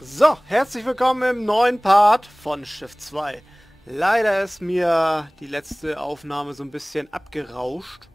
So, herzlich willkommen im neuen Part von Schiff 2. Leider ist mir die letzte Aufnahme so ein bisschen abgerauscht.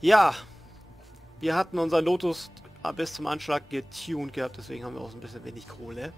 Ja, wir hatten unser Lotus bis zum Anschlag getuned gehabt, deswegen haben wir auch so ein bisschen wenig Kohle.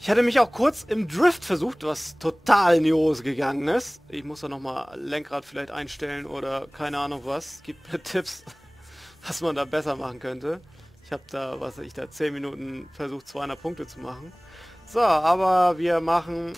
Ich hatte mich auch kurz im Drift versucht, was total in die Hose gegangen ist. Ich muss da nochmal Lenkrad vielleicht einstellen oder keine Ahnung was. Gibt mir Tipps, was man da besser machen könnte. Ich habe da, was ich da, 10 Minuten versucht 200 Punkte zu machen. So, aber wir machen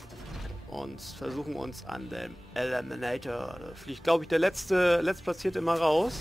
uns, versuchen uns an dem Eliminator. Da fliegt, glaube ich, der letzte, letztplatzierte immer raus.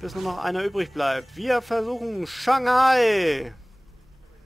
Bis nur noch einer übrig bleibt. Wir versuchen Shanghai.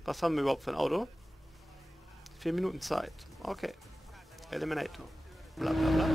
Was haben wir überhaupt für ein Auto? 4 Minuten Zeit. Okay. Eliminator. Bla bla bla.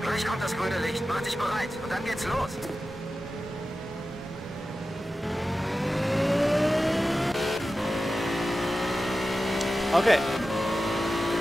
Gleich kommt das grüne Licht. Mach dich bereit. Und dann geht's los. Okay.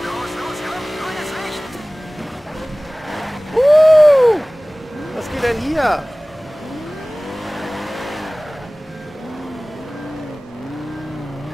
Los, los, komm. Grünes Licht. Uh, was geht denn hier?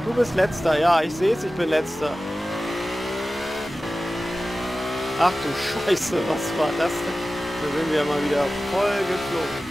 Du bist letzter, ja, ich sehe es, ich bin letzter. Ach du Scheiße, was war das denn? Da sind wir mal wieder voll geflogen.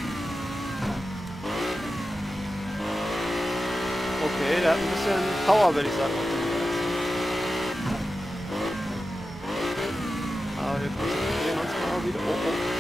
Okay, der hat ein bisschen Power, würde ich sagen. auf dem Gas. Aber wir konzentrieren uns mal wieder. Oh, oh.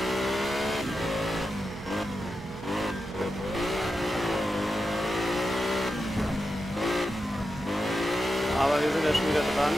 Aber wir sind ja schon wieder dran.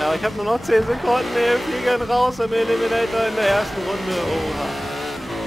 Ja, ich habe nur noch 10 Sekunden. Wir fliegen raus im Eliminator in der ersten Runde. Oha.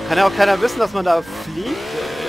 Kann ja auch keiner wissen, dass man da fliegt. ey.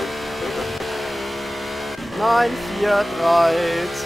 Nein, 4, 3,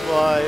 2.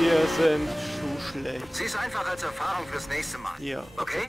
Wir sind schuhschlecht. Sieh's einfach als Erfahrung fürs nächste Mal. Hier. Okay?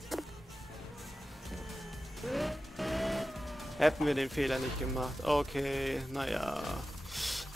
Hätten wir den Fehler nicht gemacht. Okay, naja.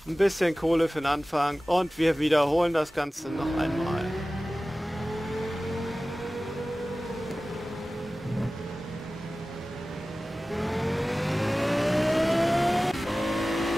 Ein bisschen Kohle für den Anfang und wir wiederholen das Ganze noch einmal.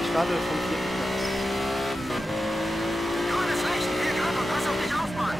Ich starte vom vierten Platz. Grünes Licht. Glück und pass auf dich auf, Mann.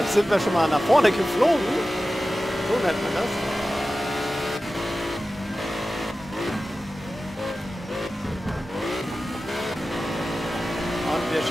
Jetzt sind wir schon mal nach vorne geflogen. So nennt man das.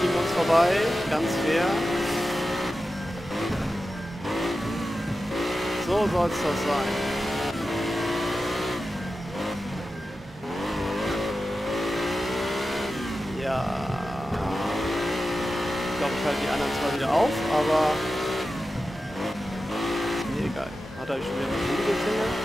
Schieben uns vorbei, ganz fair. So soll es doch sein. Ja. Ich glaube, ich halte die anderen zwar wieder auf, aber ist mir egal. Hat er schon wieder Handy geklingelt?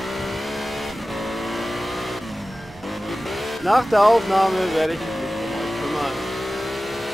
Nach der Aufnahme werde ich mich um euch kümmern.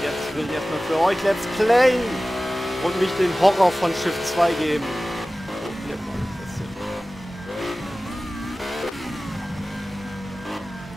Jetzt will erstmal für euch Let's Play und mich den Horror von Schiff 2 geben.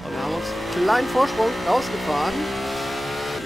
Wir haben uns einen kleinen Vorsprung rausgefahren.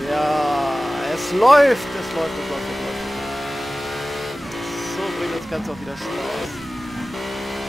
Ja, es läuft, es läuft, es läuft, es läuft. So bringt das Ganze auch wieder Spaß.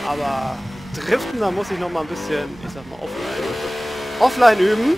Aber driften, da muss ich noch mal ein bisschen, ich sag mal, offline, offline üben.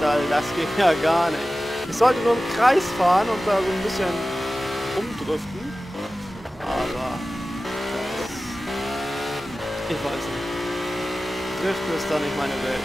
Da, das geht ja gar nicht. Ich sollte nur im Kreis fahren und da so ein bisschen umdriften. Aber das, ich weiß nicht. Driften ist da nicht meine Welt.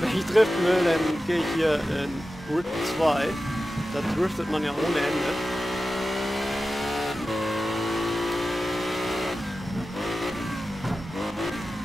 Wenn ich driften will, dann gehe ich hier in Grid 2. Da driftet man ja ohne Ende.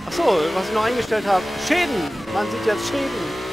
Achso, was ich noch eingestellt habe. Schäden! Man sieht jetzt Schäden.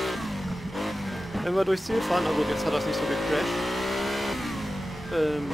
Wenn wir durchs Ziel fahren. Gut, jetzt hat das nicht so gecrashed. Ähm,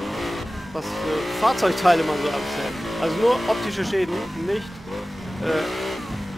was für Fahrzeugteile man so abzählt. Also nur optische Schäden, nicht, äh,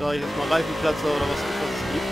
sag ich jetzt mal Reifenplatzer oder was, was es gibt.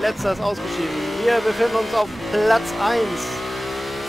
Letzter ist ausgeschieden. Wir befinden uns auf Platz 1.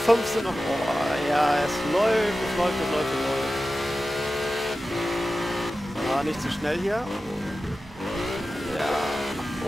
5 sind noch... Oh, ja, es läuft, es läuft, es läuft, es läuft. Ah, nicht zu schnell hier.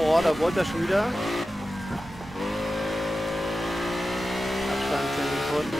Oh, da wollte er schon wieder. Abstand 10 Sekunden.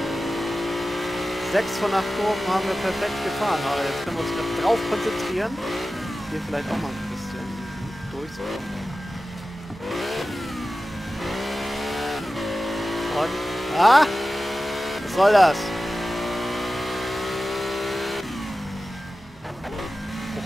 Sechs von acht Kurven haben wir perfekt gefahren. Aber jetzt können wir uns grad drauf konzentrieren. Hier vielleicht auch mal ein bisschen durchzukommen. Und... Ah! Was soll das?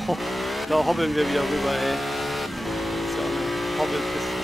Oh, da hobbeln wir wieder rüber, ey. Das ist ja auch eine Hobbelpiste.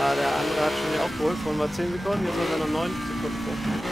Ah, der andere hat schon wieder aufgeholt. Vorhin war 10 Sekunden, jetzt haben wir noch 9 Sekunden Vorsprung.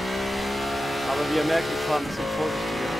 Aber wie ihr merkt, ich fahre ein bisschen vorsichtiger.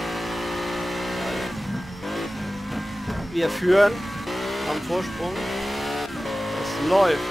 Wir führen am Vorsprung. Es läuft.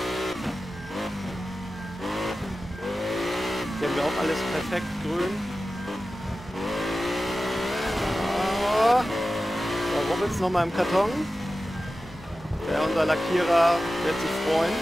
Hier haben wir auch alles perfekt grün. Ah, da Robins nochmal im Karton. Der unser Lackierer wird sich freuen.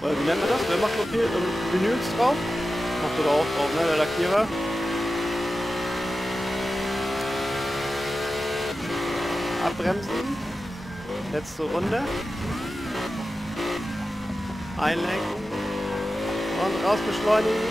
Oder wie nennt man das? Wer macht noch hier Vinyls drauf? Macht er auch drauf, ne? Der Lackierer. Abbremsen. Letzte Runde. Einlenken. Und raus beschleunigen.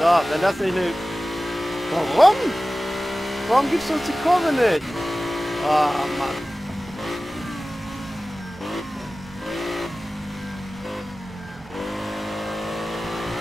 So, wenn das nicht eine... Warum? Warum gibst du uns die Kurve nicht? Ah, oh, Mann.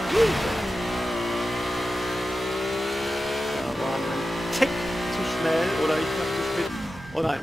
Da war ein Tick zu schnell oder ich hab zu spät. Oh nein.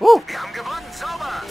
Uh, Wir haben gewonnen, sauber!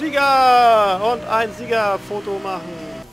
Sieger! Und ein Siegerfoto machen.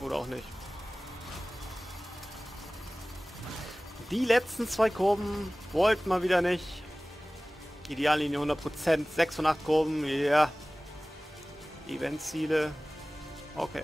Oder auch nicht. Die letzten zwei Kurven wollten wir wieder nicht. Ideallinie 100%, 6 von 8 Kurven, ja. Eventziele. Okay.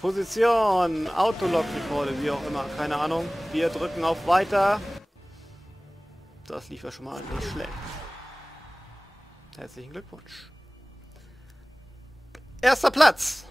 Position, Autolog-Rekorde, wie auch immer, keine Ahnung. Wir drücken auf Weiter. Das lief ja schon mal nicht schlecht. Herzlichen Glückwunsch. Erster Platz.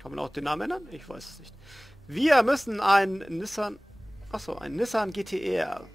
Kann man auch den Namen ändern? Ich weiß es nicht. Wir müssen ein Nissan... Achso, ein Nissan GTR.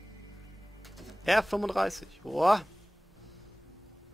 R35. Boah.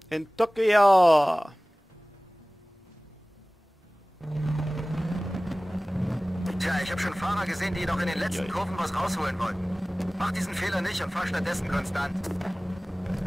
In Tokio. Tja, ich habe schon Fahrer gesehen, die noch in den letzten. Kurven was rausholen wollten. Mach diesen Fehler nicht und fahr stattdessen konstant.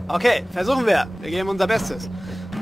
Okay, versuchen wir. Wir geben unser Bestes.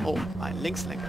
Oh, ein Linkslenker.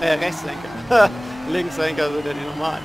Äh, Rechtslenker. Linkslenker sind ja die normalen.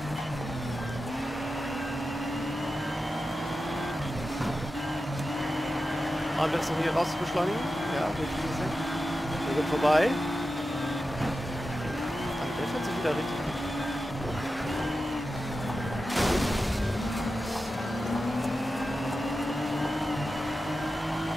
Und das noch hier raus zu beschleunigen? Ja, wir sind vorbei. Ah, der fährt sich wieder richtig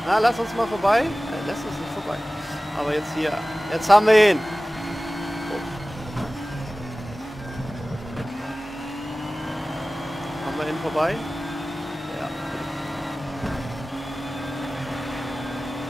Na, lass uns mal vorbei. Äh, lass uns nicht vorbei. Aber jetzt hier. Jetzt haben wir ihn. Oh. Haben wir ihn vorbei? Ja.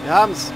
Wir haben's.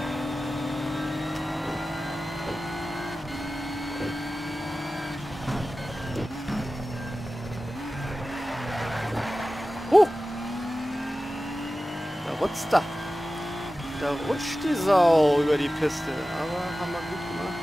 Huh. Da rutscht er. Da rutscht die Sau über die Piste. Aber haben wir gut gemacht.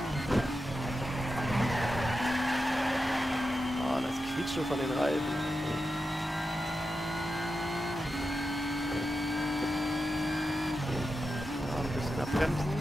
Ah, das Quietschen von den Reifen. Ja, ein bisschen abbremsen.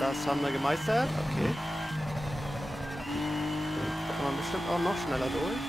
Das haben wir gemeistert. Okay. Kann man bestimmt auch noch schneller durch.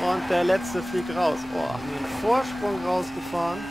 Und der letzte fliegt raus. Oh, haben wir einen Vorsprung rausgefahren.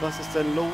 Was ist denn los?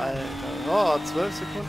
Alter, oh, 12 Sekunden.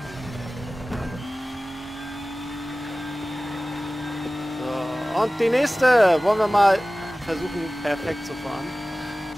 So, und die nächste wollen wir mal versuchen perfekt zu fahren.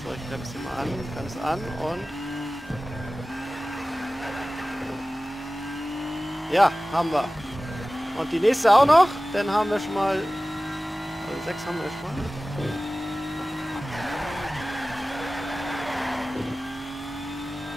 So, ich bremse mal an, bremse an und Ja, haben wir. Und die nächste auch noch. Dann haben wir schon mal... Also sechs haben wir schon mal.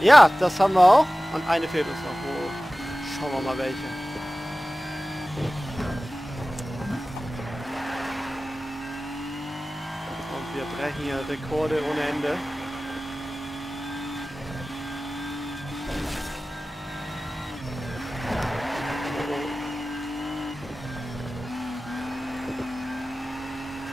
Ja, das haben wir auch. Und eine fehlt uns noch. Wo? Schauen wir mal welche. wir brechen hier Rekorde ohne Ende.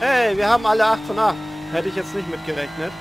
Hey, wir haben alle 8 von 8. Hätte ich jetzt nicht mitgerechnet.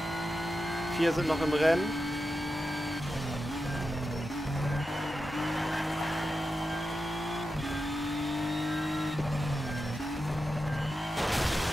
Vier sind noch im Rennen.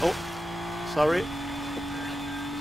Oh, sorry.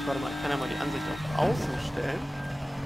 Warte mal, ich kann ja mal die Ansicht auf Außen stellen.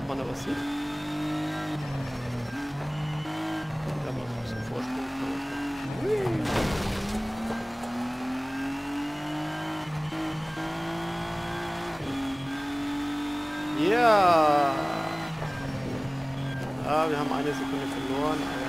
Ob man da was sieht. Ah, wir haben eine Sekunde verloren, aber...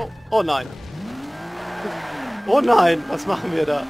Oh, oh nein. Oh nein, was machen wir da?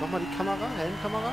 Doch mal die Kamera, Helmkamera.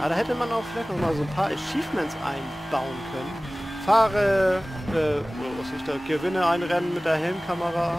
Aber da hätte man auch vielleicht noch mal so ein paar Achievements einbauen können. Fahre, äh, was ich da, gewinne ein Rennen mit der Helmkamera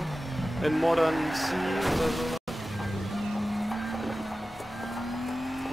in Modern Sea oder so.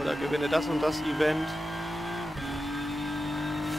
Oder gewinne das und das Event.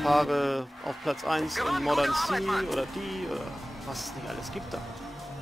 Fahre auf Platz 1 in Modern Sea oder die oder was es nicht alles gibt da.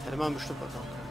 Hätte man bestimmt was auch können.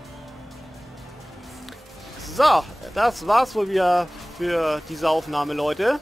So, das war's wohl wieder für diese Aufnahme, Leute.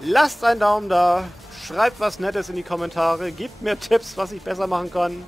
Lasst einen Daumen da, schreibt was Nettes in die Kommentare, gebt mir Tipps, was ich besser machen kann.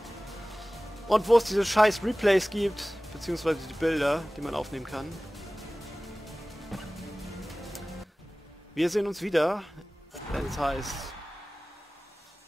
Und wo es diese scheiß Replays gibt, beziehungsweise die Bilder, die man aufnehmen kann. Wir sehen uns wieder, wenn es heißt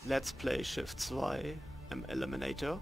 Let's Play Shift 2 im Eliminator.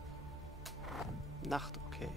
Nacht, okay.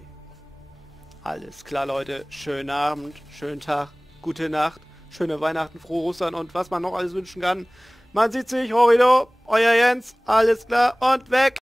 Alles klar, Leute. Schönen Abend, schönen Tag, gute Nacht, schöne Weihnachten, frohe Ostern und was man noch alles wünschen kann. Man sieht sich, Horrido, euer Jens, alles klar. Und weg.